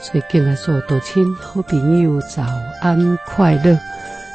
最近的所有多亲好朋友早安快乐！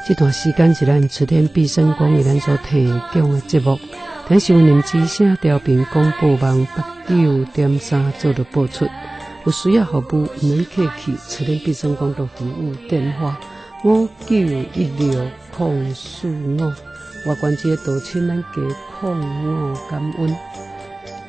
这段时间是咱春天必胜光为咱所提供的节目，等收音之声调频广播网八九点三做的播出。有需要服务，能客气春天必胜光的服务电话五九一六空四五，我关这多亲咱加空五感恩。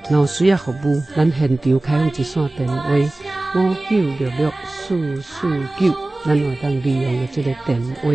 若需要服务，咱现场开放一线电话。五九六六四四九，咱话当利用的这个电话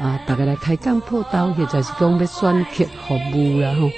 啊，大家来开讲破刀，或者是讲要选客服务啦吼，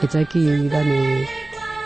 或者去咱的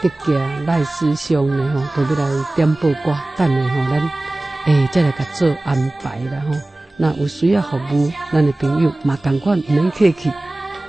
德家赖师兄的吼，都要来点播歌等的吼，咱诶再来甲做安排啦吼。那有需要服务，咱的朋友嘛，赶快免客气，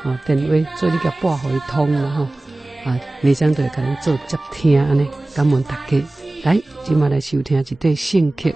哦，电话做你个拨回通啦吼，啊，马上就会甲咱做接听安尼，感恩大家。来，今麦来收听一对新曲。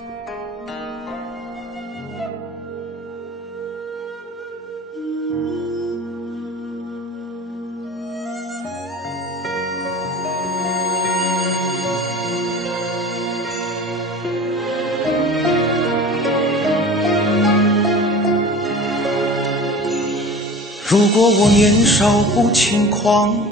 如果我年少不轻狂，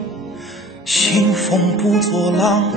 兴风不作浪。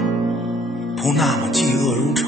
不那么嫉恶如仇，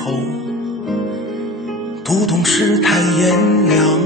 读懂世态炎凉。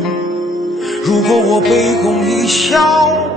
如果我卑躬一笑，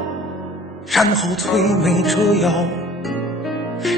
然后摧眉折腰，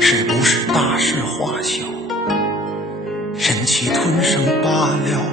是不是大事化小，忍气吞声罢了？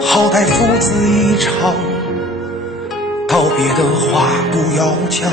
好歹父子一场，道别的话不要讲，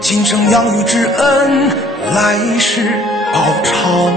今生养育之恩，来世。报偿，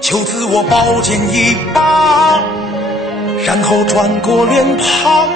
就自我宝剑一把，然后转过脸庞，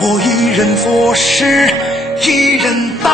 我一人做事一人当，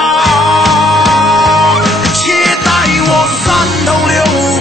且待我三头六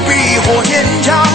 臂或坚强，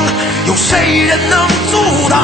有谁人能阻挡？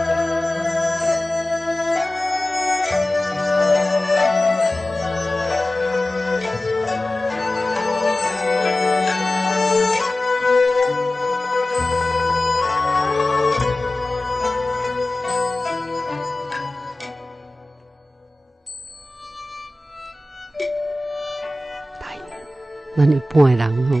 咱一般人吼，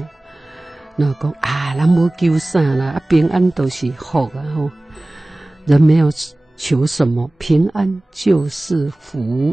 那讲啊，咱无求啥啦，啊平安都是福啊吼。人没有求什么，平安就是福。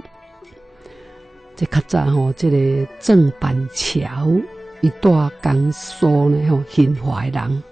这较早吼，这个郑板桥一段讲说呢吼，心怀人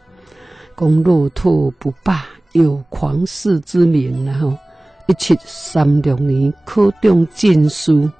讲路途不罢，有狂士之名然后一七三六年考中进士。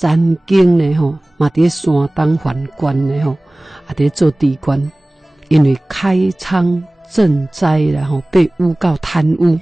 曾经呢吼，嘛伫山东还官呢吼，啊伫做地官，因为开仓赈灾然后被诬告贪污，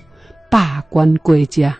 罢官归家，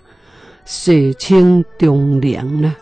洗清忠良啦。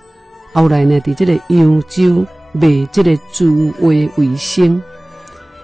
后来呢，伫这个扬州卖这个珠画为生。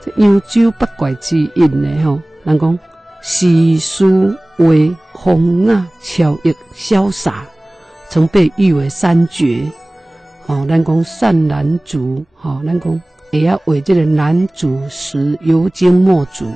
这扬州八怪之一呢吼，人讲诗书画风雅超逸潇洒，曾被誉为三绝。哦，咱讲善男子，吼，咱讲也要为这个男主时有经墨主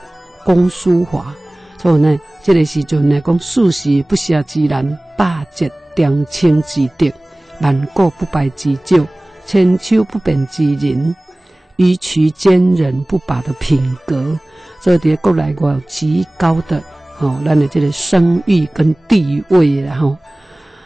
公书法，所以呢，这个时阵呢，讲素食不下之难，霸绝良清之德，万国不败之久，千秋不变之人，予取坚韧不拔的品格，所以伫国内外有极高的吼，咱的这个声誉跟地位然后。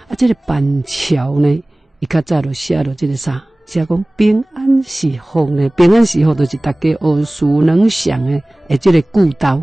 啊，这个板桥呢，伊较早就写了这个啥？写讲平安是福呢，平安是福，就是大家耳熟能详的，诶，这个故道。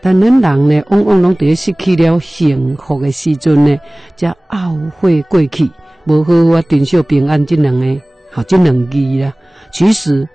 但咱人呢，往往拢伫失去了幸福的时阵呢，才懊悔过去，无好好珍惜平安这两个，好这两字啦。其实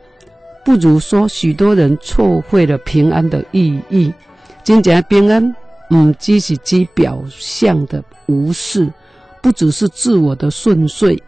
不如说，许多人错会了平安的意义。真正平安，唔只是指表象的无事，不只是自我的顺遂，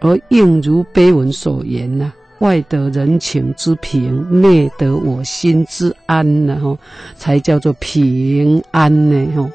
而应如碑文所言呐。外得人情之平，内得我心之安呢？吼，才叫做平安呢？吼，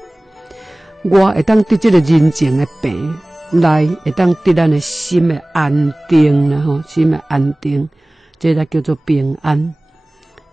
我会当得这个人情的病，来会当得咱的心的安定呢？吼，心的安定，这才叫做平安。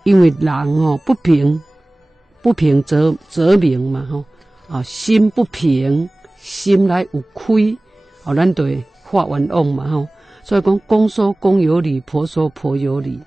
因为人哦不平，不平则则明嘛？吼，啊，心不平，心来有亏，哦，咱对发冤枉嘛？吼。所以讲，公说公有理，婆说婆有理。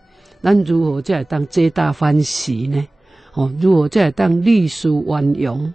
咱如何才会当皆大欢喜呢？哦，如何才会当历史万用？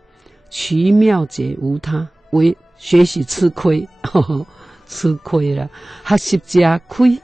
其妙解无他，为学习吃亏，呵 呵吃亏了，学习吃亏。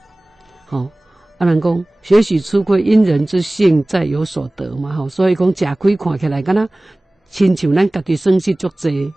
哦，阿人讲学习吃亏，因人之性在有所得嘛。吼，所以讲吃亏看起来，敢若亲像咱家己损失足济。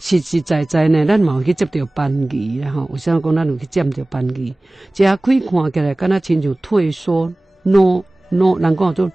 实实在在呢，咱冇去接到班机啦吼。为啥讲咱有去接到班机？只亏看起来，敢若亲像退缩，no no，人讲做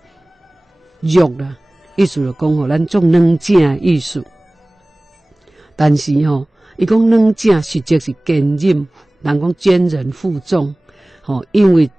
弱啦，意思就讲吼，咱做软正意思。但是吼，伊讲软正实际是坚韧，人讲坚韧负重，吼，因为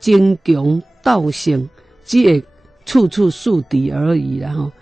坚强道性只会处处树敌而已啦吼，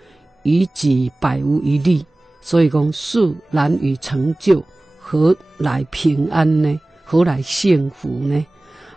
以己百无一利。所以讲，事难于成就，何来平安呢？何来幸福呢？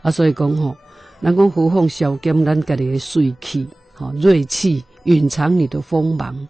啊，所以讲吼，咱讲何况消减咱家己的锐气，吼锐气蕴藏你的锋芒，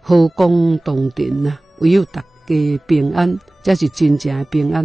何光动人呐？唯有大家平安，才是真正的平安；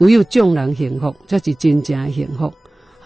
唯有众人幸福，才是真正的幸福。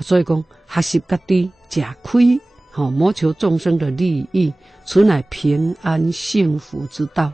所以讲，学习家己吃亏。好，谋求众生的利益，此乃平安幸福之道。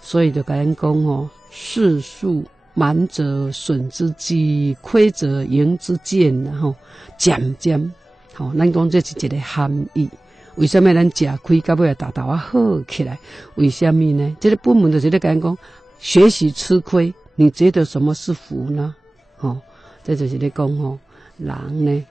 所以就跟人讲哦，世数满者损之机，亏则盈之见，然后渐渐，好，咱讲这是一个含义。为什么咱吃亏，到尾要达到啊好起来？为什么呢？这个部门就是咧讲，学习吃亏，你觉得什么是福呢？哦，这就是咧讲哦，人呢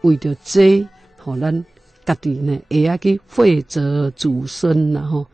为着这，好咱。家己呢，会啊去惠泽祖孙然后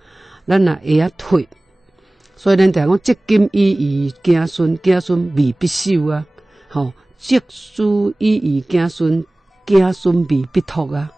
咱也会啊退，所以咱讲讲积金以遗子孙，子孙未必寿啊，吼，积书以遗子孙，子孙未必托啊，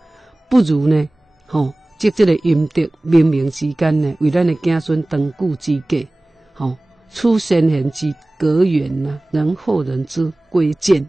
不如呢，吼，积这个阴德，冥冥之间呢，为咱的子孙长久之计，吼，出先贤之格缘呐，人后人之贵贱，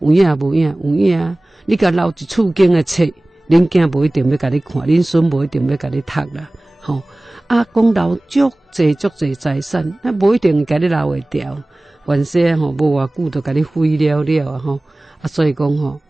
有影无影，有影啊，你甲留一处经的册。恁囝无一定要甲你看，恁孙无一定要甲你读啦，吼！啊，讲留足济足济财产，那无一定甲你留会掉，原先吼无偌久就甲你毁了了啊，吼！啊，所以讲吼，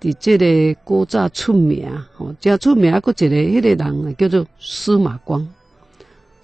伫即个古早出名，吼，真出名，佫一个迄个人叫做司马光。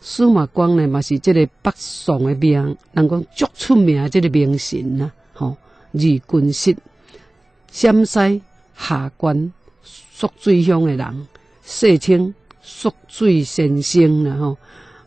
司马光呢，嘛是即个北宋的名，人讲足出名即个名臣呐，吼，二军师，陕西下关。宿水乡的人，世称宿水先生啦吼。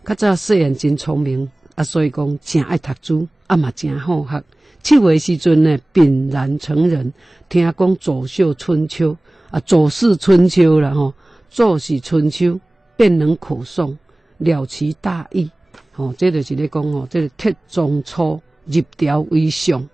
较早细汉真聪明，啊，所以讲真爱读书，啊嘛真好学。七岁时阵呢，炳然成人，听讲左秀春秋啊，左氏春秋啦吼，左是春秋，便能口诵，了其大意。吼，这就是咧讲吼，这个铁中初入朝为上，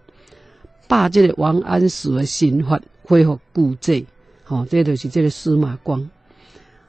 把这个王安石的新法恢复古迹。吼，这就是这个司马光，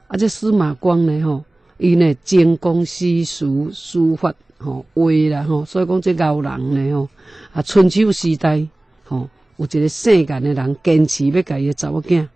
啊，这司马光呢，吼，伊呢精工诗书书法，吼画啦，吼，所以讲这高人呢，吼，啊，春秋时代，吼，有一个性感的人坚持要甲伊查某囝，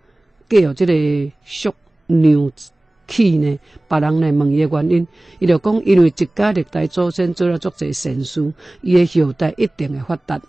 嫁予这个叔娘起呢？别人来问伊的原因，伊就讲，因为一家历代祖先做了足侪善事，伊的后代一定会发达。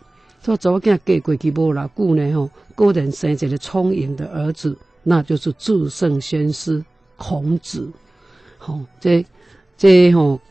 所以早囝嫁过去无偌久呢吼，果然生一个聪颖的儿子，那就是至圣先师孔子。吼，这这吼，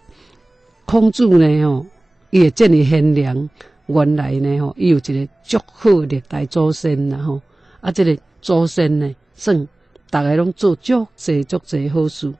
孔子呢吼，伊会贤良，原来呢吼，伊有一个足好历代祖先啦吼，啊，这个祖先呢，算大家拢做足侪足侪好事，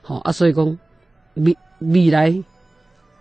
吼啊，所以讲未未来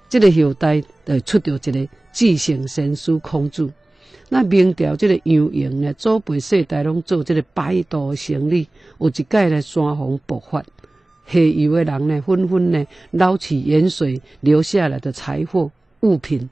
这个后代会出着一个。继承先师孔子，那明朝这个杨颖呢，祖辈世代拢做这个摆渡生意。有一届呢，山洪爆发，下游的人呢，纷纷呢捞起盐水留下来的财货物品，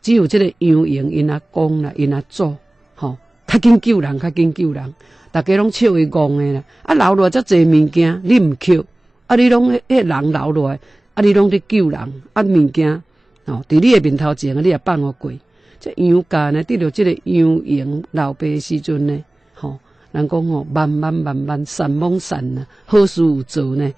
只有这个杨颖因阿公啦，因阿祖，吼，较紧救人，较紧救人，大家拢笑伊戆的啦。啊，留落遮济物件，你毋捡，啊，你拢迄迄人留落来，啊，你拢伫救人，啊，物件。哦，伫你诶面头前，你也放我过。这杨家呢，得到这个杨营老爸诶时阵呢，吼，人讲吼，慢慢慢慢善忘善呐，好事有做呢，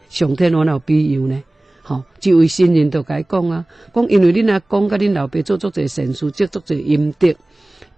上天往有庇佑呢，吼，一位新人都该讲啊，讲因为恁阿公甲恁老爸做足侪善事，积足侪阴德，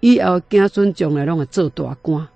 以后子孙将来拢会做大官。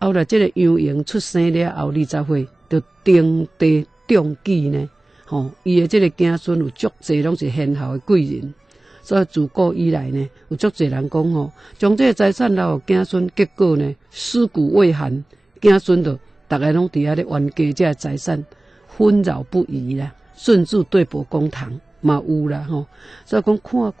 后来这个杨营出生了后，二十岁就登第中举呢。吼，伊的这个子孙有足侪拢是贤孝的贵人，所以自古以来呢，有足侪人讲吼，将这个财产留给子孙，结果呢，尸骨未寒，子孙就大家拢伫遐咧冤家这财产，纷扰不已啦，甚至对簿公堂嘛有啦吼。所以讲看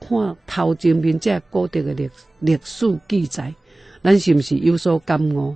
看头前面这古德的历历史记载，咱是毋是有所感悟？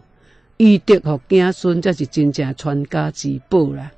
医德和子孙才是真正传家之宝啦。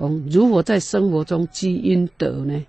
讲如何在生活中积阴德呢？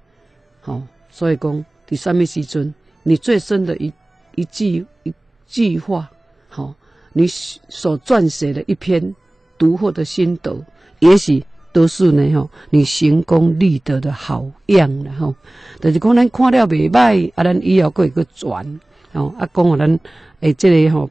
好，所以讲第三面时阵，你最深的一一句一句话，好，你所撰写的一篇读后的心得，也许都是呢，吼，你行功立德的好样了，吼。但是讲咱看了未歹，啊，咱以后搁会去传，哦，啊，讲互咱诶，这个吼，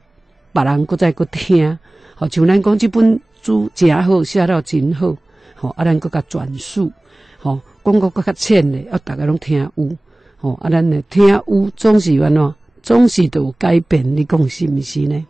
别人搁再搁听，好，像咱讲这本书真好，写了真好。吼，啊，咱搁甲转述，吼，讲个搁较浅嘞，啊，大家拢听有，吼，啊，咱咧听有，总是安怎，总是都有改变，你讲是毋是呢？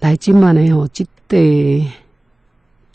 来，今晚呢，吼，即个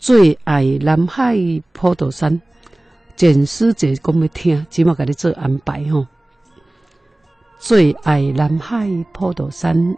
最爱南海普陀山，前师者讲要听，即晚甲你做安排吼。最爱南海普陀山，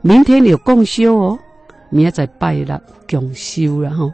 明天有共修哦。明仔载拜六共修啦吼。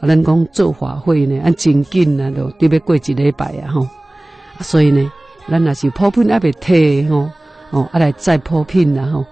啊，咱讲做法会呢，按真紧啊，都都要过一礼拜啊吼。啊，所以呢，咱若是普遍也袂退吼，吼、哦、啊来再普遍啦吼。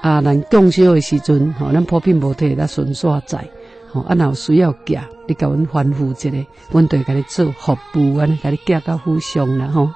啊，咱供修的时阵吼、咱普遍无退，咱顺煞在。吼、啊，若有需要寄，你甲阮吩咐一下，阮会甲你做服务，安尼甲你寄到府上啦吼。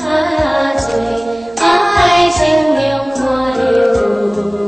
爱情。Señor.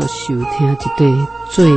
所收听一对最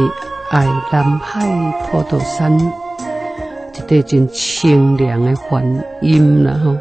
爱南海普陀山，一对真清凉的梵音啦吼。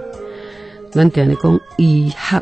咱定咧讲医学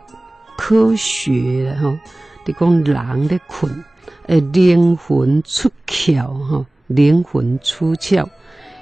科学啦吼，伫讲人咧困，诶灵魂出窍吼，灵魂出窍，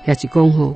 也是讲吼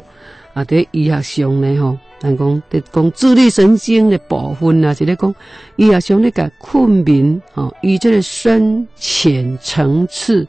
啊，伫医学上咧吼。咱讲，伫讲自律神经的部分啊，是咧讲，伊也想咧个困眠，吼，以这个深浅层次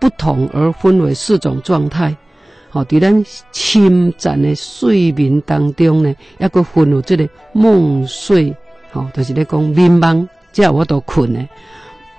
不同而分为四种状态，吼，伫咱侵占的睡眠当中呢，一个分有这个梦睡，吼，就是咧讲眠梦，即我都困的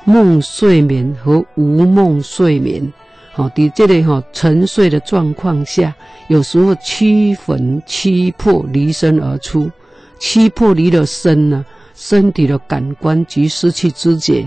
梦睡眠和无梦睡眠。好，伫这个哈沉睡的状况下，有时候七魂七魄离身而出，七魄离了身呢，身体的感官即失去知觉，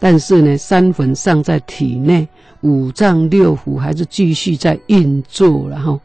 但是呢，三魂尚在体内，五脏六腑还是继续在运作，然后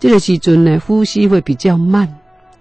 这个时阵呢，呼吸会比较慢，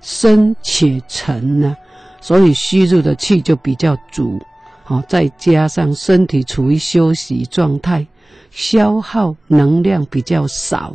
深且沉呢，所以吸入的气就比较足，好，再加上身体处于休息状态。消耗能量比较少，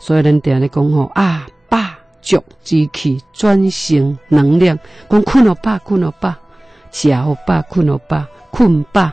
所以人定咧讲吼啊，霸足之气转型能量，讲困了饱，困了饱，食好饱，困了饱，困饱，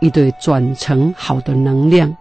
伊就转成好的能量，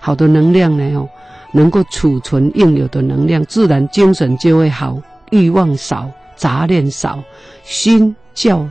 好的能量呢吼，能够储存应有的能量，自然精神就会好，欲望少，杂念少，心较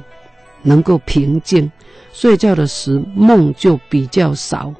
能够平静，睡觉的时梦就比较少。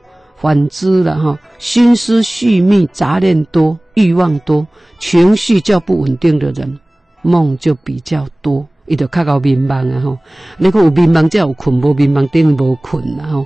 反之了哈，心思细密、杂念多、欲望多、情绪较不稳定的人，梦就比较多，伊就较搞迷茫啊吼。你看有迷茫才有困，无迷茫等于无困啊吼。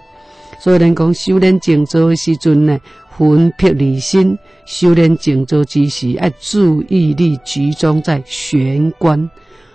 所以人讲修炼静坐的时阵呢，魂魄离心；修炼静坐之时，要注意力集中在玄关，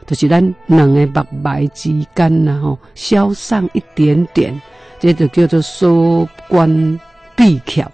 就是咱两个目脉之间呐吼，消上一点点，这就叫做收关。闭窍，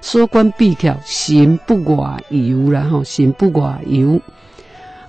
锁关闭窍，心不外游，然后心不外游。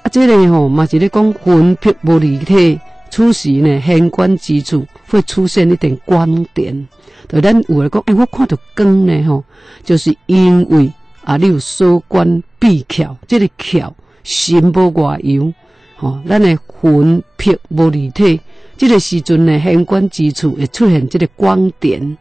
啊，这个吼嘛是咧讲魂魄无离体，此时呢，玄关之处会出现一点光点。就咱有来讲，哎，我看到光呢，吼，就是因为啊，你有锁关闭窍，这个窍心不外游，吼，咱的魂魄无离体，这个时阵呢，玄关之处会出现这个光点。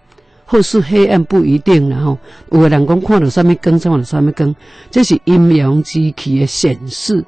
或是黑暗不一定然后有个人讲看到上面光，看到上面光，这是阴阳之气的显示，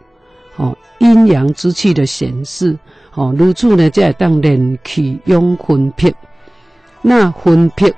哦，阴阳之气的显示，哦，如此呢，才会当炼气养魂魄，那魂魄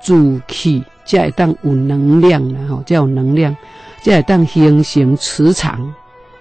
主气才会当有能量然后才有能量，才会当形成磁场，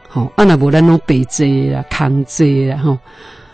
吼，啊那无咱拢白坐啦、空坐啦，吼，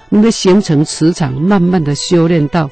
你要形成磁场，慢慢的修炼到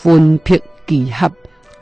魂魄。聚合，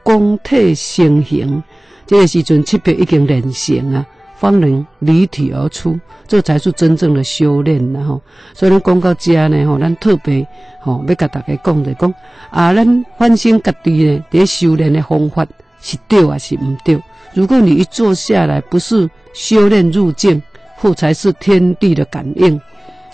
光体成形，这个时阵七魄已经练成啊，方能离体而出，这才是真正的修炼了吼。所以讲到这呢吼，咱特别吼要甲大家讲的讲啊，咱反省家己呢，伫修炼的方法是对还是唔对？如果你一坐下来，不是修炼入境，或才是天地的感应，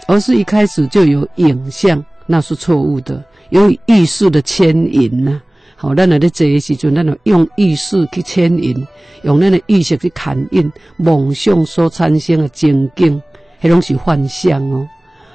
而是一开始就有影像，那是错误的，有意识的牵引呐。好，咱来咧坐的时阵，咱就用意识去牵引，用咱的意识去感应梦想所产生的情景，迄拢是幻象哦。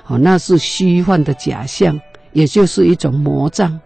好，那是虚幻的假象，也就是一种魔障。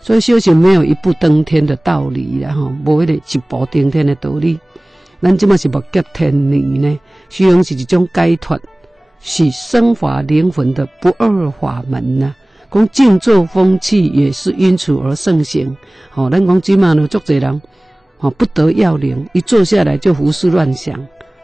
所以修行没有一步登天的道理，然后无迄个一步登天的道理。咱即嘛是木结天年呢？修行是一种解脱，是升华灵魂的不二法门呐。讲静坐风气也是因此而盛行。好，咱讲今嘛呢，足侪人，哦，不得要领，一坐下来就胡思乱想，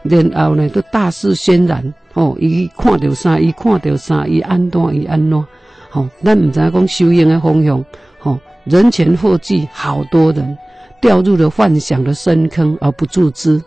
然后呢，都大肆渲染。哦，伊看到啥，伊看到啥，伊安怎，伊安怎。好，咱唔知讲修行的方向。哦，人前祸迹，好多人掉入了幻想的深坑而不自知。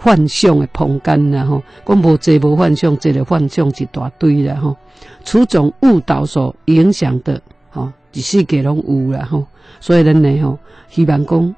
幻想的空间啦吼，讲无济无幻想，这个幻想一大堆啦吼。此种误导所影响的吼，一世界拢有啦吼。所以咱呢吼，希望讲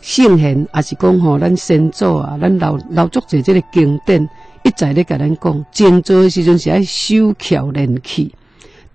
圣贤，也是讲吼，咱先祖啊，咱老老作者这个经典，一再咧甲咱讲，静坐的时阵是爱修巧练气，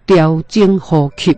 调整呼吸。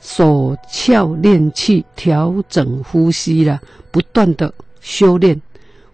手窍练气，调整呼吸啦，不断的修炼。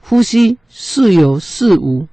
呼吸似有似无，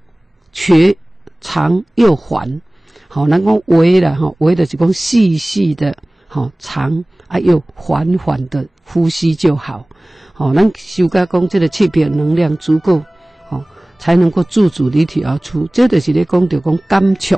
却长又缓。好，咱讲微啦，哈，微的是讲细细的，好长啊又缓缓的呼吸就好。好，咱修加讲这个气血能量足够，好才能够自主离体而出。这就是咧讲着讲感触。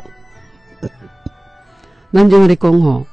咱就咧讲吼。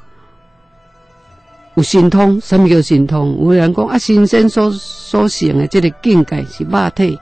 有神通，什么叫神通？有人讲啊，神仙所所成的这个境界是肉体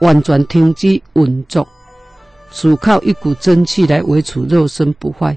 完全停止运作，只靠一股真气来维持肉身不坏，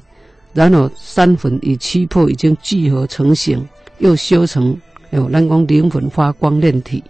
然后三魂与七魄已经聚合成形，又修成有咱讲灵魂发光炼体，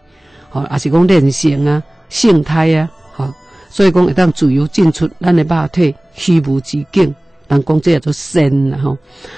好，也是讲炼性啊、性态啊，好，所以讲会当自由进出咱的肉体虚无之境，人讲这叫做仙啦吼。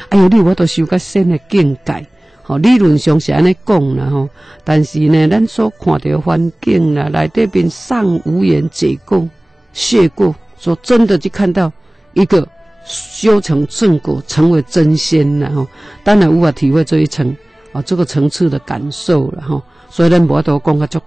哎呦，你我都修个仙的境界。吼，理论上是安尼讲啦吼，但是呢，咱所看到环境啦，内底边尚无言解过、谢过，说真的就看到一个修成正果、成为真仙啦吼，当然无法体会这一层啊，这个层次的感受了吼。所以咱无多讲较足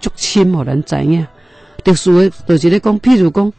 足深，互咱知影。特殊的，就是咧讲，譬如讲，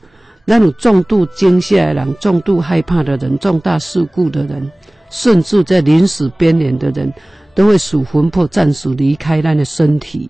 咱有重度惊吓的人、重度害怕的人、重大事故的人。甚至在临死边缘的人，都会使魂魄暂时离开咱的身体，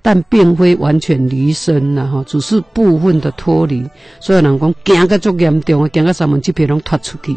但并非完全离身呐，哈，只是部分的脱离。所以人讲，惊个足严重啊，惊个三分之一拢脱出去。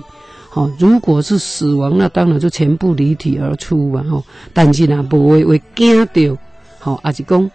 好，如果是死亡，那当然就全部离体而出嘛，哈。但是呢，无会会惊到，好，还是讲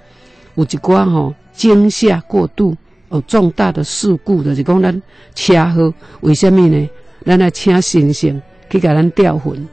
有一寡吼惊吓过度，有重大的事故，就是讲咱车祸，为什么呢？咱来请先生。去甲咱吊魂，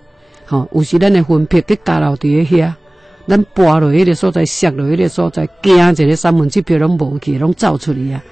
吼，有时咱的魂魄去加落伫咧遐，咱跋落迄个所在，摔落迄个所在，惊一个三分之票拢无去，拢走出去啊！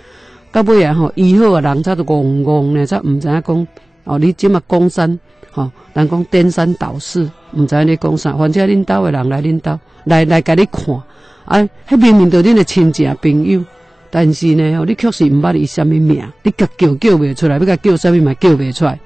到尾啊，吼，医好啊，人才都戆戆呢，才毋知影讲，哦，你即嘛讲山，吼，人讲颠山倒四，毋知影你讲啥，反正恁兜的人来恁兜，来来甲你看，啊，迄明明着恁的亲戚朋友，但是呢，吼，你确实毋捌伊啥物名，你甲叫叫袂出来，要甲叫啥物嘛叫袂出来，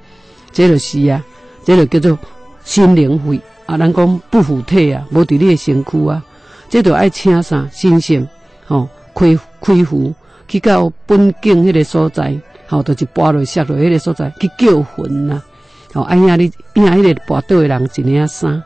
这就是啊。这就叫做心灵肺啊，咱讲不腐体啊，无伫你的身躯啊，这就爱请啥心性吼，开开腹去到本境迄个所在，吼，就是跋落摔落迄个所在去叫魂呐，吼，哎呀，你哎呀，迄个跋倒的人一领衫，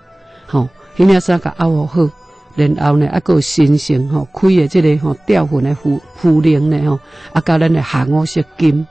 吼，迄领衫甲拗好，然后呢，啊个心性吼，开的这个吼吊魂的符符灵呢吼，啊甲咱的下五色金，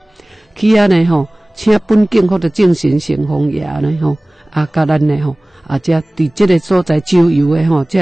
去啊呢吼。请本境或者精神成风爷呢吼，啊，甲咱呢吼，啊，遮伫即个所在周游的吼，即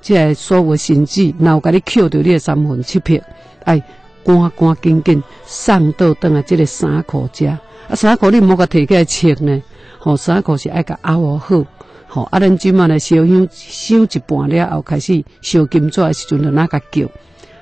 即所有神迹，然后甲你捡着你的三魂七魄，哎，赶赶紧紧送到等来即个衫裤遮，啊，衫裤你莫甲摕起来穿呢，吼，衫裤是爱甲压好好，吼，啊，咱即满来烧香，烧一半了后开始烧金纸的时阵，就哪甲叫，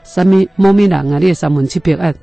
啥物某物人啊，你的三魂七魄爱。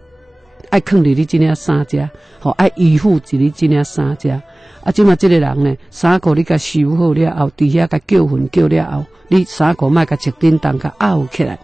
爱藏伫你即领衫遮，吼爱依附伫你即领衫遮。啊，即马即个人呢，衫裤你甲收好了后，伫遐甲叫魂叫了后，你衫裤莫甲直叮当甲拗起来，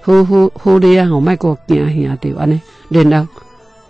好好好咧啊！吼，莫个惊吓着安尼。然后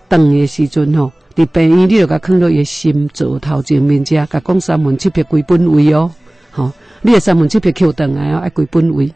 等的时阵吼，伫病院你就甲放到伊心座头前面遮，甲讲三门七撇归本位哦。吼，你的三门七撇扣倒来哦，爱归本位。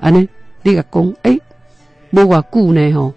安尼，你甲讲，诶，无偌久呢吼。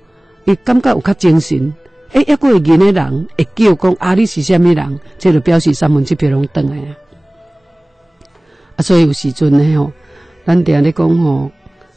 伊感觉有较精神，诶，一个认的人会叫讲啊，你是虾米人？这就表示三分之别拢等来啊。啊，所以有时阵呢吼，咱定咧讲吼，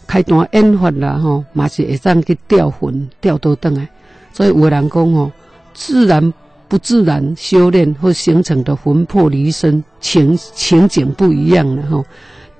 开单演法啦吼，嘛是会当去调魂调到等来。所以有人讲吼，自然不自然修炼或形成的魂魄离身情情景不一样了吼。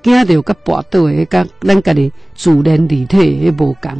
惊着甲跋倒的，甲咱家己自然离体迄无共，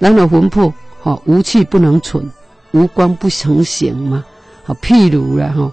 咱的魂魄。好，无气不能存，无光不成形嘛。好，譬如啦，哈，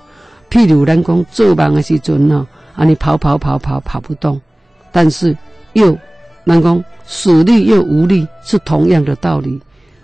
譬如咱讲做梦的时阵呢，啊，你跑跑跑跑跑不动，但是又人讲死力又无力是同样的道理。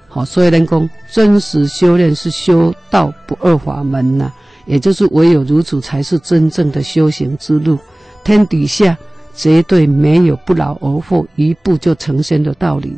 好，所以人讲真实修炼是修道不二法门呐，也就是唯有如此才是真正的修行之路。天底下绝对没有不劳而获、一步就成仙的道理。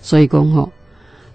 所以讲吼，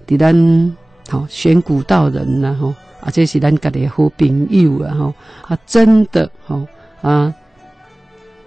伫咱吼选古道人呐吼，啊这是咱家己好朋友啊吼，啊真的吼啊，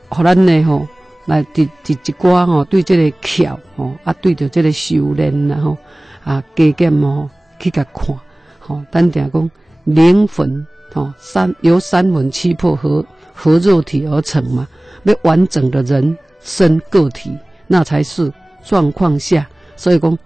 互咱呢吼来伫伫一寡吼对这个巧吼啊对着这个修炼呐吼啊加减吼去甲看吼，咱定讲灵魂吼三由三魂七魄合合肉体而成嘛，要完整的人生个体，那才是状况下。所以讲，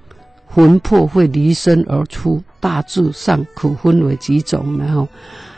魂魄会离身而出，大致上可分为几种，然后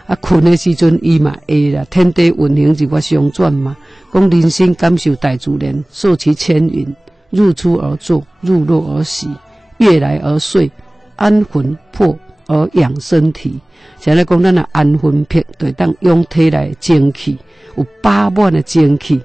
啊，困的时阵伊嘛会啦，天地运行一个相转嘛。讲人生感受大自然，受其牵引，入出而作，入落而息，越来而睡，安魂魄而养身体。现在讲咱的安魂魄，对当用体内精气，有饱满的精气。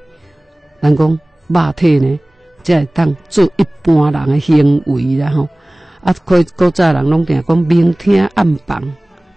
人讲肉体呢？才会当做一般人的行为啦吼，啊，以古早人拢定讲明听暗放，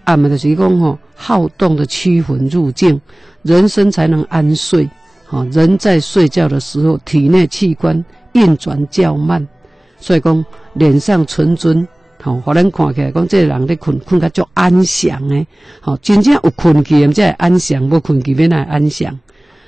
暗嘛就是讲吼，好动的驱魂入境，人生才能安睡。吼，人在睡觉的时候，体内器官运转较慢，所以讲脸上纯尊，吼，互咱看起来讲，这个人咧困困较足安详诶，吼，真正有困去，才会安详；无困去，免来安详。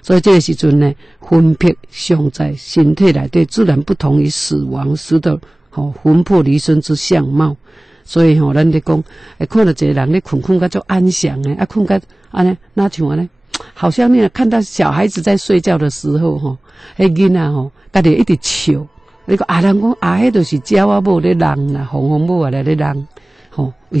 所以这个时阵呢，魂魄尚在身体内底，自然不同于死亡时的吼魂魄离身之相貌。所以吼，咱咧讲，会看到一个人咧困困，较足安详诶，啊困较安尼，那像安尼？好像你看到小孩子在睡觉的时候，吼，迄囡仔吼，家己一直笑。你讲啊，人讲啊，迄就是鸟啊，某咧人啦，红红某啊来咧人，吼，为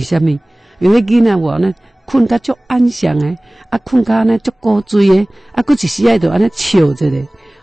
什么？因为囡仔话呢？困甲足安详诶，啊困甲安尼足古锥诶，啊佫一时爱着安尼笑一个，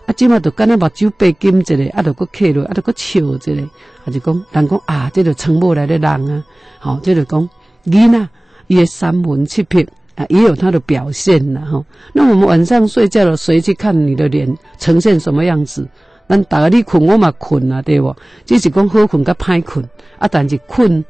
啊即马着敢若目睭白金一个，啊着佫客落，啊着佫笑一个，啊就讲人讲啊，这着称某来的人啊，吼，这着讲囡仔伊诶三魂七魄啊，也有他的表现呐，吼。那我们晚上睡觉了，谁去看你的脸呈现什么样子？咱大家你困我嘛困啊，对不？只是讲好困甲歹困，啊但是困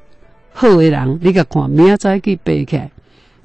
好诶人，你甲看明仔载去爬起来。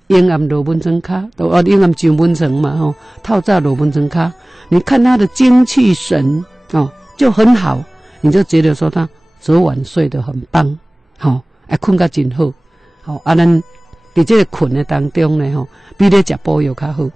阴暗罗文成卡，都哦阴暗上文成嘛吼，套在罗文成卡，你看他的精气神哦就很好，你就觉得说他昨晚睡得很棒，吼，哎困个真好，好啊咱伫这个困的当中呢吼，比咧食补药较好，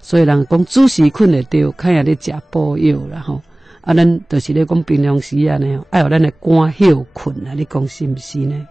所以人讲主时困会着，看下咧食补药啦吼，啊咱就是咧讲平常时啊呢，爱有咱的肝休困啊，你讲是毋是呢？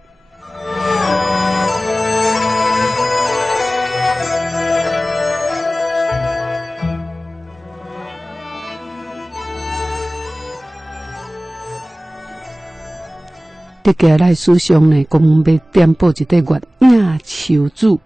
伫家来思想呢，讲要点播一块月影求助，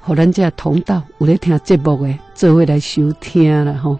互咱这同道有咧听节目诶，做伙来收听啦吼。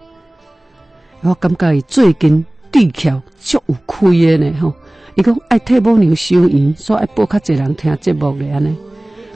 我感觉伊最近地桥足有开诶呢吼。伊讲爱替母娘收银，所以爱播较侪人听节目咧安尼。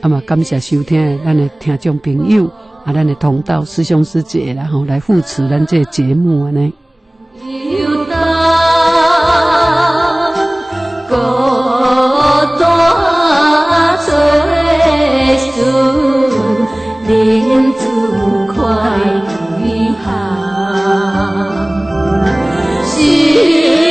啊嘛，感谢收听诶咱诶听众朋友，啊，咱诶同道师兄师姐然后来扶持咱这节目安尼。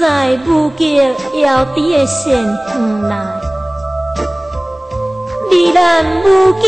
在无极遥低的仙园内，离咱母子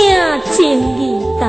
情义重。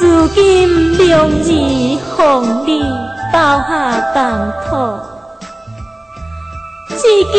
如今良日逢你斗下冻土，至今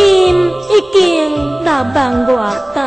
已经六万外冬。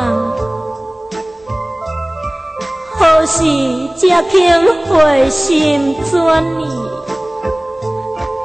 何时才肯回心转意，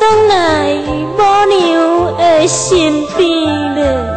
返来母娘的身边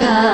나가.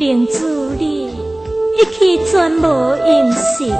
定自你一去，全无音讯。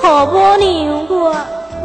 父母娘，我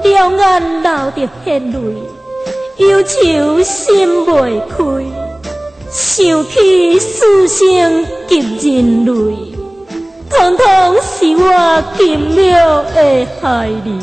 两眼流着血泪，忧愁心未开。想起死生，及人泪，通通是我。今了的害你，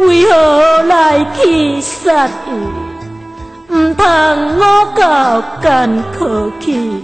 为何来去杀伊？唔通，我够艰苦去。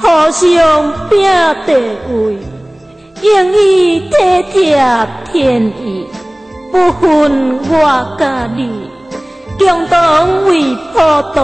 互相拼地位，用意体贴天意。不分我甲你，共同为普渡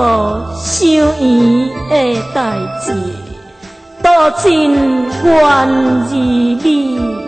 修缘的代志，多尽愿如你。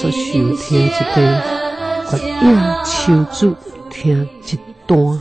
所收听一段《我影秋子》，听一段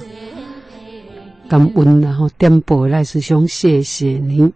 感恩，然后点播来是想谢谢您。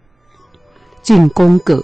进广告，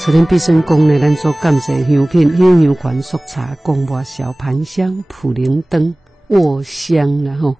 昨天必胜宫呢，咱所感谢香品、香油款、速茶、广播小盘香、普灵灯、卧香，然后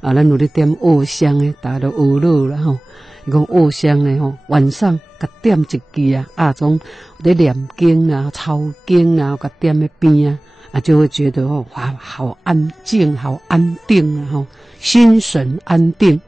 啊，咱有咧点卧香的，大家都学了，然后。伊讲卧香呢吼，晚上甲点一支啊，啊种咧念经啊、抄经啊，甲点喺边啊，啊就会觉得吼，哇，好安静，好安定啊吼，心神安定。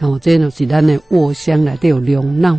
哦，这就是咱的卧香内底有龙脑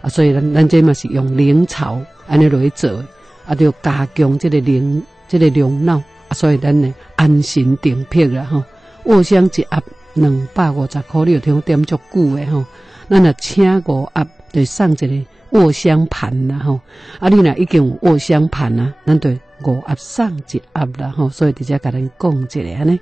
啊，所以咱咱这嘛是用灵草安尼来做，啊，就加强这个灵这个龙脑啊，所以咱呢安心定魄啦吼。卧香一盒两百五十块，你有听点足久的吼。咱若请五盒，就送一个卧香盘啦吼。啊，你若已经有卧香盘啊，咱就五盒送一盒啦吼。所以直接甲恁讲一下安尼。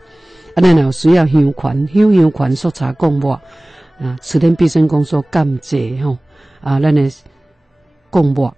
啊，咱若需要香款、香香款、速茶贡末啊，慈天必胜公所感谢吼。啊，咱的贡末，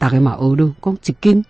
逐个嘛学了，讲一斤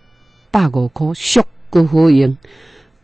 百五箍，俗个好用，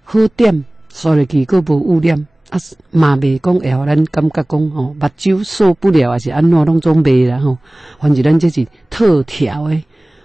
好点，刷入去个无污染。啊，嘛袂讲会互咱感觉讲吼，目睭受不了，还是安怎拢总袂啦吼。反正咱这是特调诶，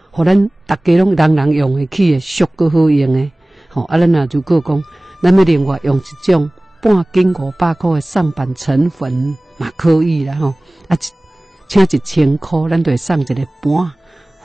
互咱大家拢人人用会起诶，俗个好用诶。吼，啊，咱若如果讲，咱要另外用一种半斤五百箍诶上板成粉嘛可以啦吼。啊，请一千箍，咱就会送一个盘，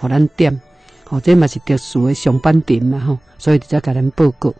互咱点。吼，这嘛是特殊诶上班点啦吼，所以直接甲咱报告。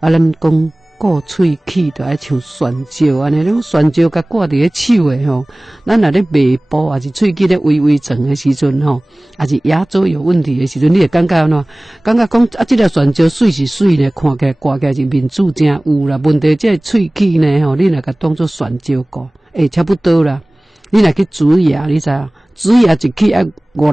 啊，咱讲。过喙齿都爱像酸椒安尼，种酸椒甲挂伫咧手诶吼，咱若咧眉部还是喙齿咧微微长诶时阵吼，还是牙周有问题诶时阵，你会感觉安怎？感觉讲啊，即个酸椒水是水咧，看起来挂起来是面子真有啦。问题即个喙齿呢吼，你若甲当做酸椒过，诶，差不多啦。你若去煮牙，你知影？水也一去啊五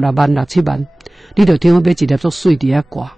六万六七万，你着听我买一粒做水伫遐挂。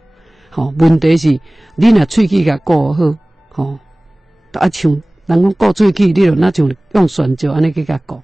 吼，问题是你若喙齿甲挂好，吼，啊像人讲顾喙齿，你着那像用泉石安尼去甲顾。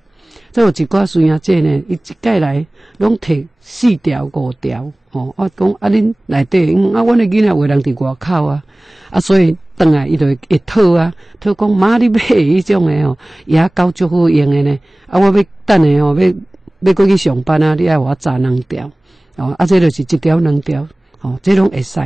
再有一寡孙仔姐呢，伊一届来拢摕四条五条，吼，我讲啊恁内底，嗯啊阮的囡仔话人伫外口啊，啊所以倒来伊就会会讨啊，讨讲妈你买迄种的吼，牙膏足好用的呢，啊我要等下吼，要要过去上班啊，你爱我扎两条，哦，啊这就是一条两条，哦，这拢会使，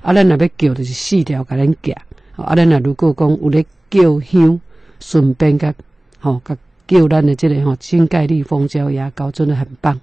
啊咱若要叫就是四条甲恁夹，啊咱若如果讲有咧叫香，顺便甲，吼甲。叫咱的这个吼，新钙丽蜂胶牙膏真的很棒，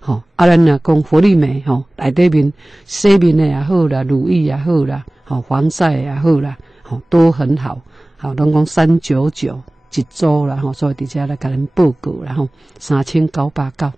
吼！啊，咱若讲活力美吼，内底面洗面的也好啦，乳液也好啦，吼，防晒也好啦，吼，都很好。好，拢讲三九九一组啦，吼，所以伫遮来甲恁报告然后，三千九百九。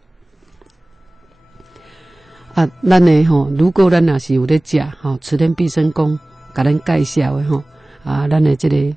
啊，咱的吼，如果咱若是有咧食吼，慈天必生功，甲咱介绍的吼，啊，咱的这个，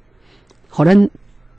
互咱。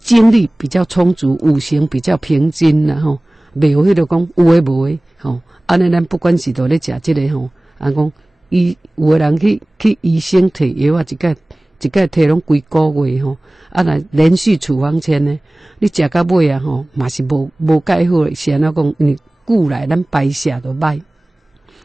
精力比较充足，五行比较平均啦吼，袂有迄个讲有诶无诶吼。安尼咱不管是伫咧食即个吼，啊讲医有诶人去去医生摕药啊，一届一届摕拢几个月吼，啊来连续处方签呢，你食到尾啊吼，嘛是无无介好诶，是安怎讲？你久来咱排泄都歹，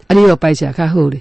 啊你要排泄较好咧，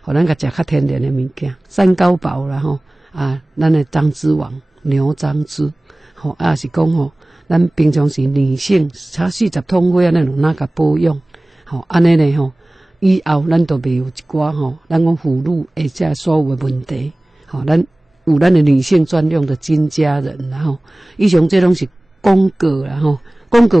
互咱甲食较天然诶物件，三高宝啦吼，啊咱诶张之王牛樟芝。吼，啊是讲吼，咱平常时女性差四十通血啊，咱有哪个保养？吼，安尼咧吼，以后咱都袂有一寡吼，咱讲妇女或者所有的问题，吼，咱有咱的女性专用的金家人，然后以上这拢是广告啦吼，广告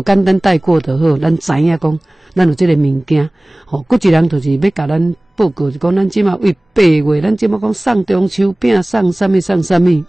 简单带过就好，咱知影讲，咱有这个物件，吼，搁一人就是要甲咱报告，就讲咱即马为八月，咱即马讲送中秋饼，送啥物送啥物。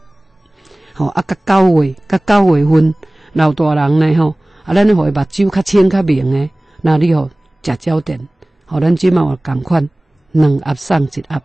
吼啊，甲九月，甲九月份，老大人呢吼，啊，咱互伊目睭较清较明诶，那你吼食焦点，吼，咱即嘛有共款，两盒送一盒，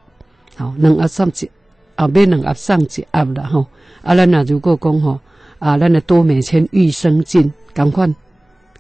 吼，两盒送一，后尾两盒送一盒啦吼，啊，咱若如果讲吼，啊，咱诶多美千益生菌，共款，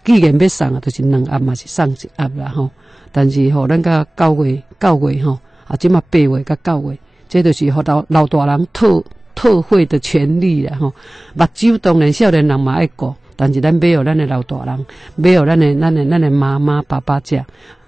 既然要送啊，就是两盒嘛是送一盒啦吼，但是吼，咱甲九月九月吼，啊，即嘛八月甲九月，这就是互老老大人讨。特惠的权利啦吼，目睭当然少年人嘛爱顾，但是咱没有咱的老大人，没有咱的咱的咱的妈妈爸爸食，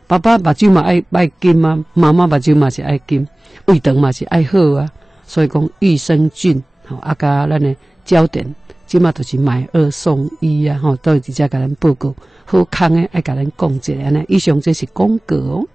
爸爸目睭嘛爱爱金啊，妈妈目睭嘛是爱金，胃肠嘛是爱好啊，所以讲益生菌吼，啊甲咱的焦点，即马都是买二送一啊吼，都直接甲咱报告，好康诶爱甲咱讲一下呢，以上这是广告哦。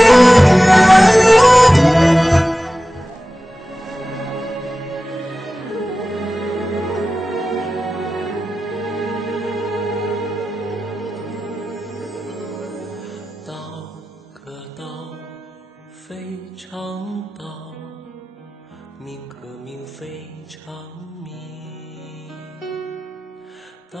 道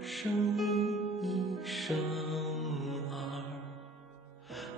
生一生二，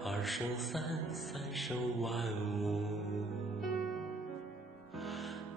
二生三，三生万物。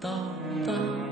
道道。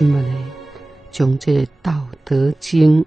今麦呢，将这个《道德经》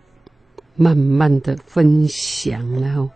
慢慢的分享，然后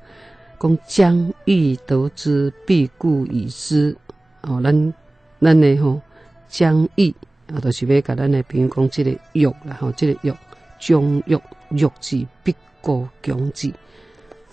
讲将欲得之，必固以之。哦，咱咱呢吼，将欲啊，就是要甲咱的朋友讲这个欲啦，吼，这个欲将欲欲之必固强之。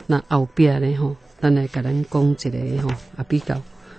那后壁呢吼，咱来甲咱讲一个吼，啊比较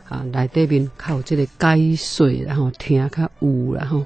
啊内底面靠这个解说，然后听较有，然后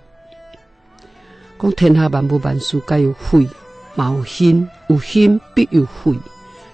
讲天下万物万事皆有肺，有心，有心必有肺，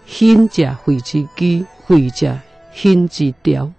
心者肺之基，肺者心之调。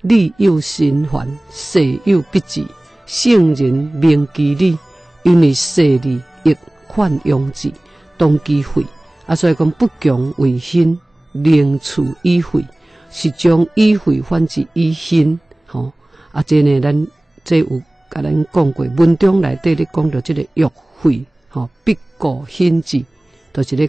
理有心烦，事有必至。圣人明其理，因为事理亦反用之，当机会。啊，所以讲不强为心，宁处以肺，是将以肺反之以心。吼，啊，这呢，咱这有甲咱讲过，文章内底咧讲到即个欲肺，吼，必固心志，就是咧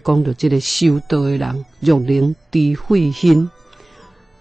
讲到即个修道的人，欲能知慧心。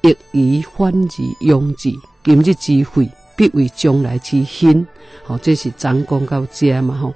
益于反而用之，今日之慧必为将来之兴。吼，这是咱讲到这嘛吼。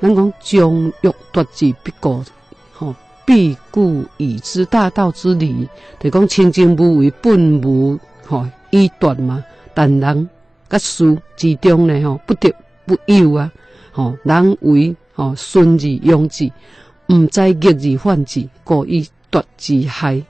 咱讲将欲夺之必固，吼必固以知。大道之理，就讲清净无为，本无吼以断嘛。但人甲事之中呢，吼不得不有啊。吼，人为吼顺之庸之，毋知逆而反之，故意夺之害。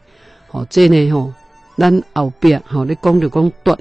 吼，这呢吼。咱后壁吼，你讲着讲夺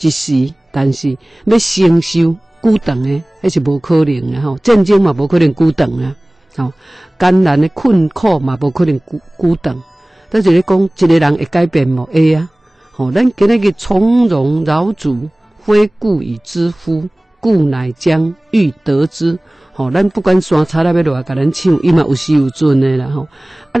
一时，但是要承受久长诶，迄是无可能诶吼。战争嘛无可能久长啊，吼艰难诶困苦嘛无可能久久长。但是你讲一个人会改变无？会啊，吼，咱今日个从容饶足，非故以知乎？故乃将欲得之。吼，咱不管山差那要落来甲咱抢，伊嘛有时有准诶啦吼。啊，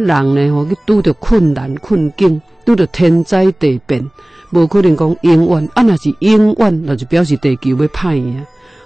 人呢吼，去拄着困难困境。拄着天灾地变，无可能讲永远。啊，若是永远，那就表示地球要歹去。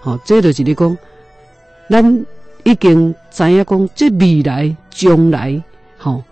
吼，这就是你讲，咱已经知影讲，这未来将来，吼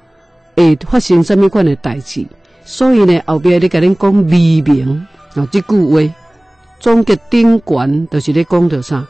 会发生什么款的代志。所以呢，后壁咧甲恁讲未明，哦，即句话总结顶悬，就是咧讲着啥？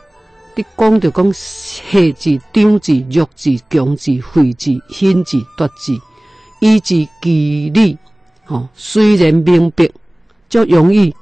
你讲着讲下字、张字、弱字、强字、废字、险字、夺字，以至其理。吼，虽然明白，足容易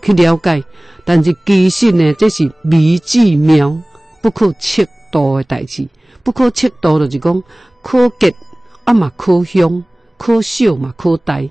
去了解，但是其实呢，这是未知妙、不可测度的代志。不可测度就是讲，可结啊嘛可凶，可小嘛可大，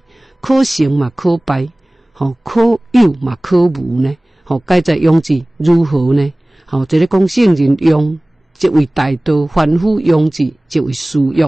可成嘛可败，吼，可有嘛可无呢？吼，该在用字如何呢？吼，这个讲圣人用即为大道，凡夫用字即为私欲。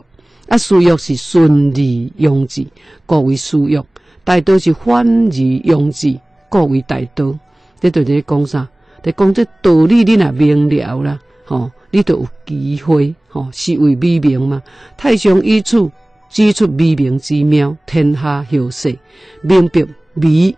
啊，私欲是顺利用字，故为私欲；大道是反而用字，故为大道。这就在讲啥？在讲这道理，你若明了啦，吼，你就有机会，吼，是为美名嘛。太上以处指出美名之妙，天下后世明白美，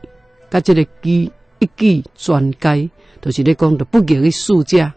甲这个机一举全解，就是咧讲的不逆的术者。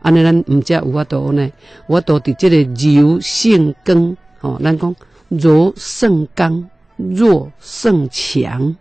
安尼咱毋则有法度呢？我度伫即个柔胜刚，吼，咱讲柔胜刚，弱胜强，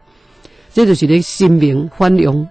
这就是咧心明反用，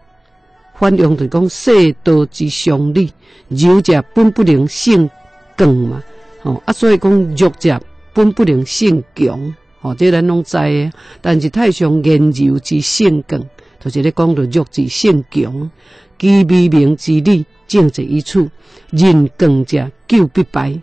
反用就讲世道之常理，柔者本不能胜刚嘛，吼啊，所以讲弱者本不能胜强，吼，这咱拢知诶。但是太上言柔之胜刚，就是咧讲着弱之性强，其微明之理。正在一处，人更者久必败，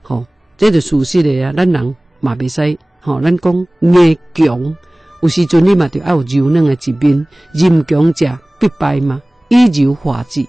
吼，这就事实的啊。咱人嘛袂使，吼，咱讲硬强，有时阵你嘛就要有柔软的一面，人强者必败嘛，以柔化之，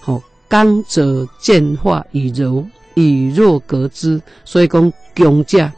吼，刚者见化以柔，以弱格之，所以讲强者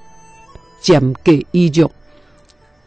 渐过以弱，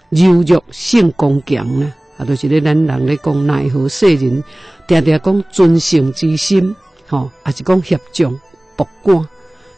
柔弱性刚强呢。啊，就是咧，咱人咧讲奈何世人，常常讲尊圣之心，吼，还是讲协众博官，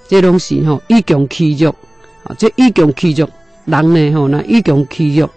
这拢是吼以强欺弱，啊，这以强欺弱，人呢吼，那以强欺弱，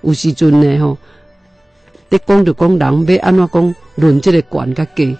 有时阵呢吼，咧讲就讲人要安怎讲论这个权甲低，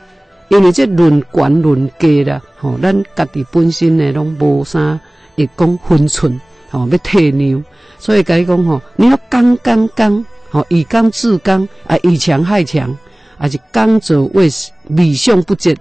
因为这论权论低啦，吼，咱家己本身呢拢无啥会讲分寸，吼，要退让，所以甲伊讲吼，你要刚刚刚。哦，以刚制刚啊，以强害强，还是刚者为理想不坚。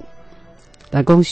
来讲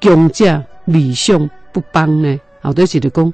强者理想不帮呢，后头是就讲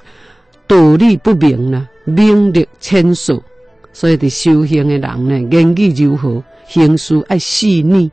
道理不明啦，名利牵涉，所以伫修行的人呢，言语柔和，行事爱细腻，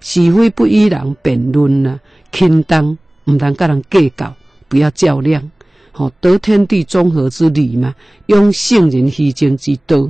是非不与人辩论啦，轻当毋通甲人计较，不要较量，吼得天地综合之理嘛，用圣人虚情之道，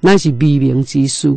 那是微明之事。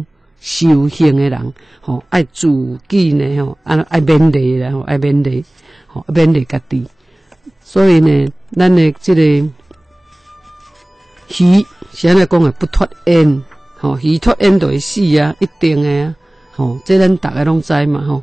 修行的人，吼爱自己呢，吼爱爱勉励啦，吼爱勉励，吼勉励家己。所以呢，咱的这个鱼，现在讲的不脱烟，吼鱼脱烟就会死啊，一定的啊，吼这咱大家拢知嘛，吼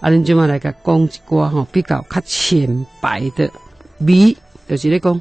啊，恁即马来甲讲一寡吼比较较浅白的迷，就是咧讲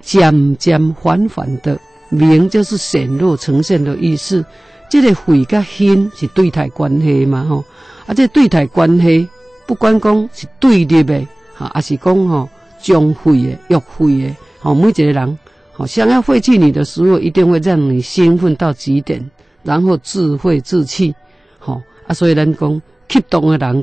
渐渐缓缓的明，就是显露呈现的意思。这个肺甲心是对待关系嘛吼，啊，这对待关系不管讲是对立的，哈，还是讲吼将废的、欲废的，吼，每一个人吼想要废弃你的时候，一定会让你兴奋到极点，然后自废自弃，吼啊，所以咱讲吸毒的人，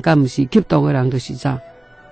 敢毋是吸毒的人就是啥？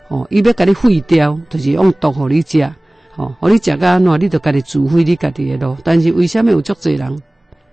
吼，伊要甲你废掉，就是用毒互你食，吼，互你食甲安怎，你就家己自费你家己的路。但是为什么有足侪人？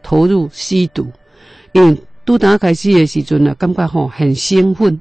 投入吸毒，因为拄当开始的时阵呢，感觉吼很兴奋，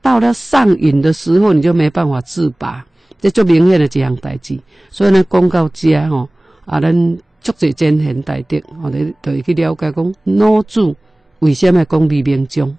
到了上瘾的时候，你就没办法自拔，这足明显的一项代志。所以呢，讲到这吼，啊，咱足侪真贤大德，吼，你就会去了解讲，脑子为什么讲未明中？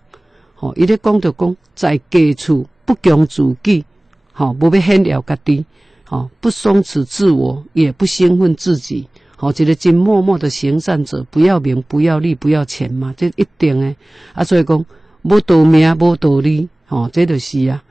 吼，伊咧讲着讲，在家处不强自己，吼，不要显耀家己，哦，不松弛自我，也不兴奋自己。哦，一个真默默的行善者，不要名，不要利，不要钱嘛，这一定的。啊，所以讲无道名，无道理，哦，这就是啊。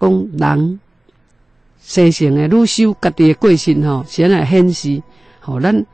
讲人生性的愈修家己的个性，吼，先来显示，吼，咱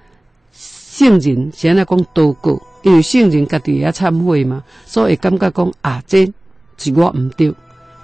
圣人先来讲祷告，因为圣人家己也忏悔嘛，所以感觉讲啊，这是我毋对。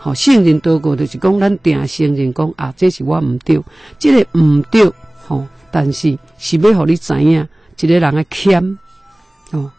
吼，圣人祷告就是讲，咱定圣人讲啊，这是我毋对，这个毋对，吼。但是是要互你知影，一个人的谦哦，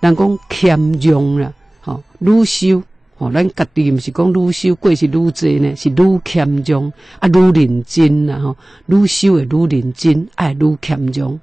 人讲谦让啦，吼，愈修吼，咱家己毋是讲愈修过是愈济呢，是愈谦让啊，愈认真啦，吼，愈修会愈认真，爱愈谦让。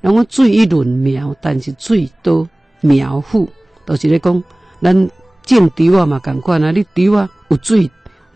人讲水一轮苗，但是水多苗富，都是咧讲咱种稻啊嘛，共款啊，你稻啊有水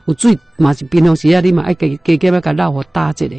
有水嘛是平常时啊，你嘛爱加加减啊，甲绕互打一个。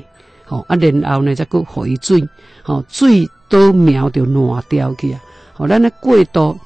吼啊，然后呢，再搁回水，吼水都苗就烂掉去啊！吼，咱咧过度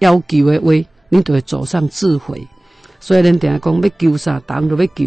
要求的话，你就会走上自毁。所以咱定讲要救啥，当都要救。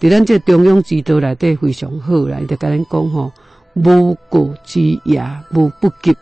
伫咱这中庸之道内底非常好啦，伊就甲咱讲吼，无过之也无不及，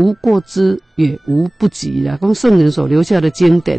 无过之也无不及啦。讲圣人所留下的经典，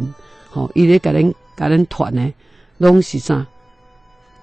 吼，伊咧甲恁甲恁传的，拢是啥？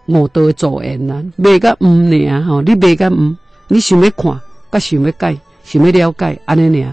五道的助缘啦，未甲毋尔吼，你未甲毋，你想要看，甲想要解，想要了解，安尼尔。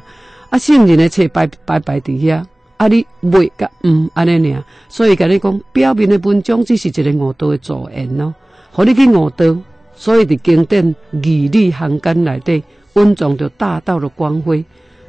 啊，圣人的册摆摆摆伫遐，啊，你未甲毋安尼尔。所以甲你讲，表面的文章只是一个五道的助缘咯，互你去五道。所以伫经典义理行间内底，温藏着大道的光辉。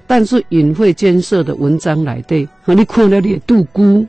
但是隐晦艰涩的文章内底，互你看了你会度孤。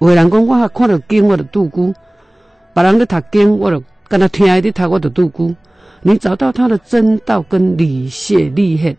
有人讲，我看到经，我就度孤。别人咧读经，我就跟他听伊咧读，我就度孤。你找到他的真道跟理解理学，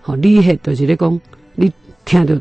吼理学就是咧讲，你听到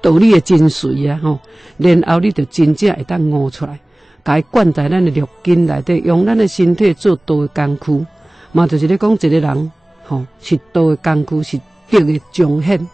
道理的精髓啊，吼，然后你就真正会当悟出来，该灌在咱的六根内底，用咱的身体做道的工具，嘛就是咧讲一个人，吼是道的工具，是德的彰显，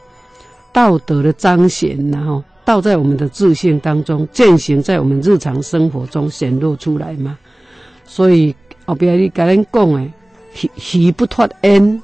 道德的彰显，然后。道在我们的自信当中，践行在我们日常生活中显露出来嘛。所以后边你甲咱讲诶，鱼鱼不脱恩，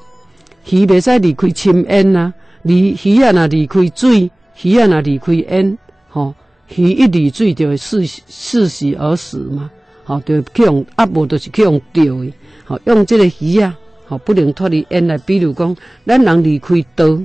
鱼袂使离开深烟呐。离鱼啊，若离开水，鱼啊，若离开恩，吼，鱼一离水就会窒窒息而死嘛。吼，就去用压无，就是去用钓的。吼，用这个鱼啊，吼，不能脱离因来。比如讲，咱人离开刀。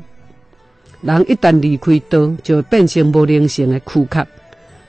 人一旦离开刀，就会变成无灵性的躯壳。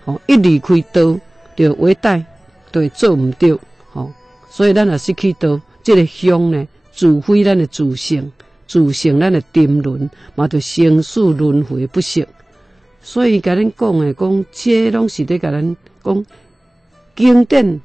吼，一离开刀，就危殆，就会做毋到。吼，所以咱若失去刀，这个香呢，自毁咱的自性，自性咱的沉沦，嘛就生死轮回不息。所以甲恁讲的，讲这拢是咧甲咱讲，经典，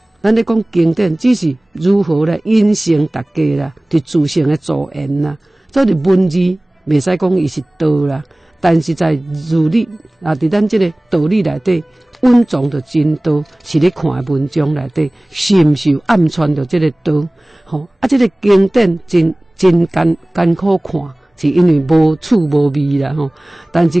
咱咧讲经典，只是如何来引成大家啦，伫自性的助言啦。做伫文字，袂使讲伊是道啦，但是在儒理啊，伫咱即个道理内底，稳重的真多，是咧看文章内底，是毋是有暗传着即个道？吼，啊，即个经典真真艰艰苦看，是因为无趣无味啦吼。但是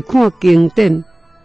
看经典，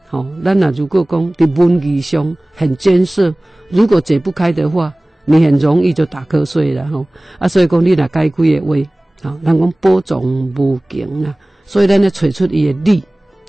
吼，咱若如果讲伫文字上很艰涩，如果解不开的话，你很容易就打瞌睡了吼。啊，所以讲你若解开的话。啊，人讲播种无穷啊，所以咱咧找出伊的理，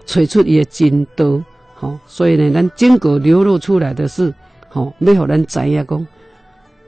找出伊的真道，吼，所以呢，咱整个流露出来的是，吼，要互咱知影讲，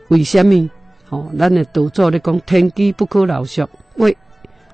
为什么，吼，咱的道祖咧讲天机不可饶恕，为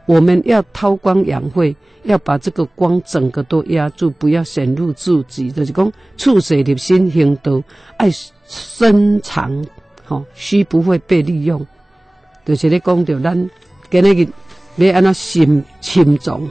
我们要韬光养晦，要把这个光整个都压住，不要显露自己，就是讲处水入心行道，爱深藏，吼，须不会被利用，就是咧讲着咱。今日要安怎心心重，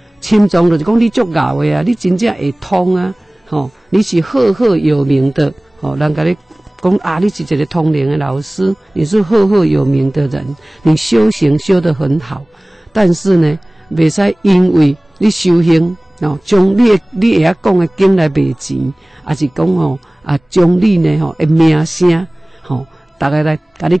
心重就是讲你足熬的啊，你真正会通啊，吼，你是赫赫有名的，吼，人家你讲啊，你是一个通灵的老师，你是赫赫有名的人，你修行修得很好，但是呢，袂使因为你修行哦，将你你会讲的经来卖钱，还是讲哦啊，将你呢吼的名声吼，大家来甲你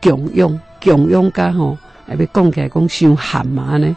供养供养甲吼。还要讲起来讲伤寒嘛呢？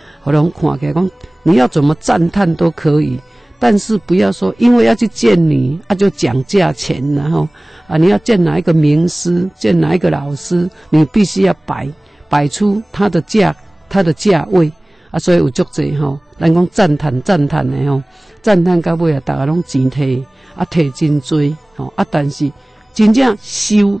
可能看起来讲，你要怎么赞叹都可以，但是不要说因为要去见你，啊就讲价钱，然后啊你要见哪一个名师，见哪一个老师，你必须要摆摆出他的价，他的价位啊，所以有足侪吼，咱讲赞叹赞叹的吼，赞叹到尾啊，大家拢钱摕啊摕真多吼啊，但是真正收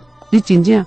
你真正。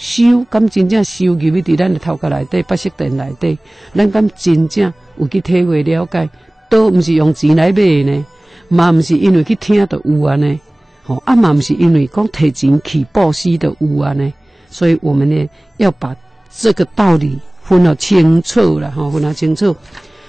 收，敢真正收入去伫咱的头壳内底、八色电内底，咱敢真正有去体会了解，都毋是用钱来买呢，嘛毋是因为去听的有啊呢，吼啊嘛毋是因为讲摕钱去布施的有啊呢，所以我们呢要把这个道理分得清楚啦，吼分得清楚，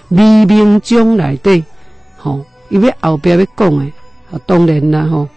黎明中内底，吼伊要后壁要讲的，啊当然啦，吼。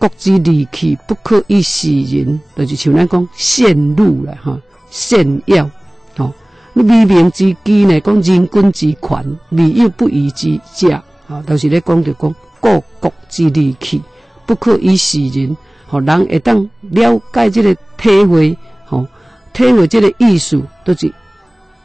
国之利器不可以示人，就是像咱讲陷入啦哈，炫耀，吼，你微明之机呢，讲人君之权，利益不义之价，啊，就是咧讲着讲各国之利器不可以示人，吼，人会当了解这个体会，吼，体会这个意思，都是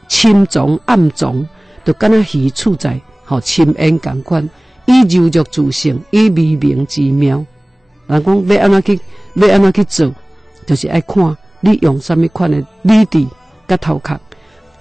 深藏暗藏，就敢若鱼处在，吼，深渊共款，以柔弱自性，以微明之妙。人讲要安怎去，要安怎去做，就是爱看你用什么款的理智、甲头壳、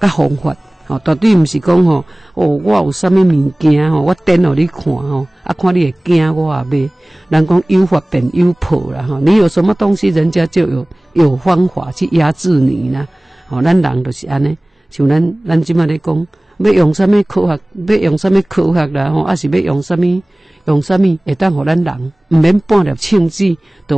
甲方法，吼，绝对毋是讲吼，哦，我有啥物物件吼，我点互你看吼，啊，看你会惊我也买。人讲有法便有破啦，吼，你有什么东西，人家就有有方法去压制你呢，吼，咱人就是安尼，像咱咱即马咧讲，要用啥物科学，要用啥物科学啦，吼，还是要用啥物？用啥物会当互咱人毋免半粒枪子，都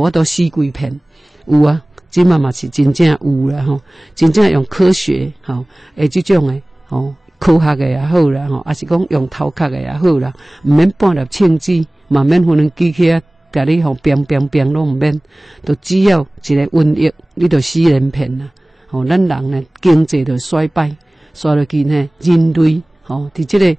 我都死几片有啊，即嘛嘛是真正有啦吼，真正用科学吼，诶，即种诶吼，科学诶也好啦吼，还是讲用头壳诶也好啦，毋免半粒枪子，嘛免互人机器啊，甲你吼变变变拢毋免，都只要一个瘟疫，你就死人片啦。吼，咱人呢经济就衰败，衰落去呢人类吼，伫即个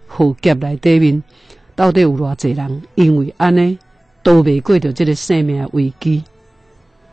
浩劫内底面。到底有偌济人因为安尼都未过着这个生命危机？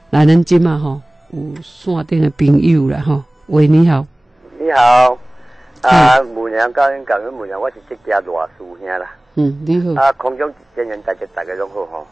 来，咱今嘛吼有线顶的朋友啦吼，喂，你好，你好，啊，母娘高音感恩母娘，我是这家大师兄啦。嗯，你好。啊，空中真人大家大家拢好吼。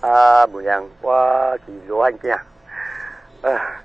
啊，母娘，我是罗汉镜。啊。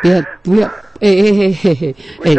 不要不要，哎哎哎嘿嘿，哎，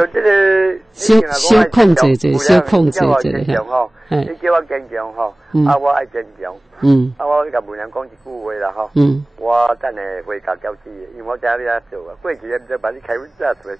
小小控制者，小控制者哈。你叫我坚强吼，啊，我爱坚强。嗯，啊，我甲每人讲一句话啦吼。嗯，我等下回家交钱，因为我家里啊做啊，过几日再把你开门炸出来。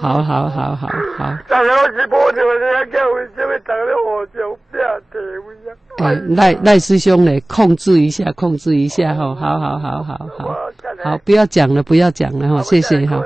好好好好好。大家我直播就这样叫，为什么大家我就不要提问呀？哎，赖赖师兄嘞，控制一下，控制一下哈，好好好好好，好不要讲了，不要讲了哈，谢谢哈，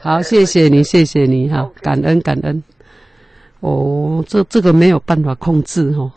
好谢谢你，谢谢你哈，感恩感恩。哦，这这个没有办法控制哈，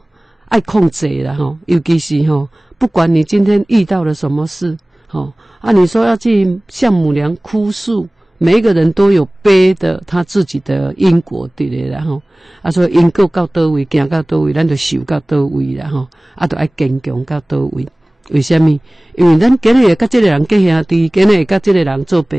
爱控制了哈，尤其是哈不管你今天遇到了什么事，哦，啊，你说要去向母娘哭诉，每一个人都有背的他自己的因果对的，然后啊，说因果到多位，行到多位，咱就受到多位然后啊，都爱坚强到多位。为什么？因为咱今日甲这个人结兄弟，今日甲这个人做爸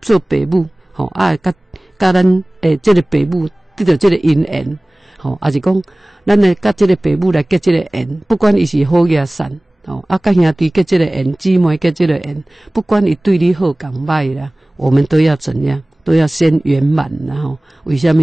做爸母，吼，啊，甲甲咱诶，这个爸母得到这个姻缘，吼，也是讲，咱来甲这个爸母来结这个缘，不管伊是好也善。哦，啊，甲兄弟结这个缘，姊妹结这个缘，不管伊对你好讲歹啦，我们都要怎样，都要先圆满，然后为什么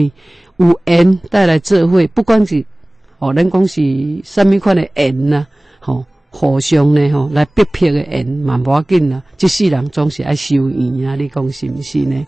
有缘带来智慧？不管是哦，咱讲是什么款的缘呐，吼，互相呢吼来逼迫的缘嘛，无要紧啦，即世人总是爱修缘啊，你讲是不是呢？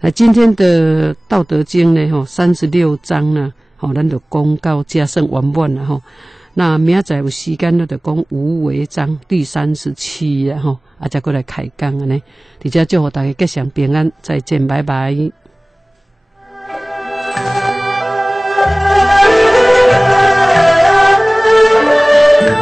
那今天的道德经呢，吼，三十六章呢，吼，咱就公告加甚完满了吼。那明仔有时间了，就讲《无为章》第三十七了吼，啊，再过来开讲安呢。大家祝福大家吉祥平安，再见，拜拜。